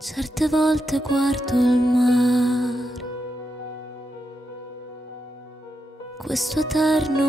Certe volte guardo il mare, questo eterno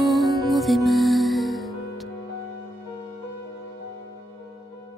movimento,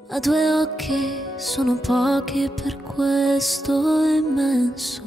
ma due occhi sono pochi per questo immenso.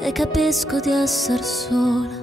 E capisco di essere sola.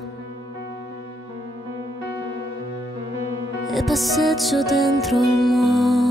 E passeggio dentro il mondo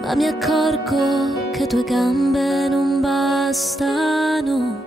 ma mi accorgo che due gambe non bastano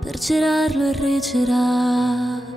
per girarlo e rigirarlo.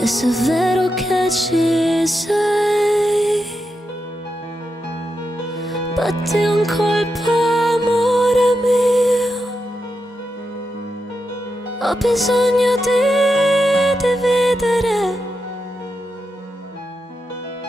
E se è vero che ci sei, batti un colpo, amore mio. Ho bisogno di dividere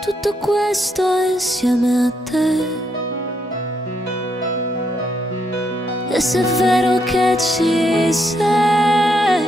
tutto questo insieme a te. E se è vero che ci sei,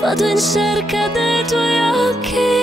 vado in cerca dei tuoi occhi,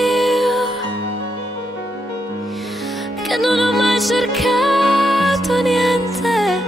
che non ho mai cercato niente,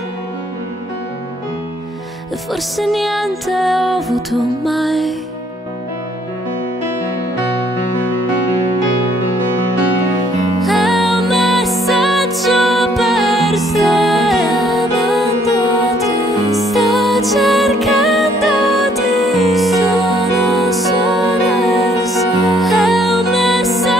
e forse niente ho avuto mai.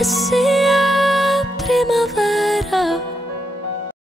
che a primavera.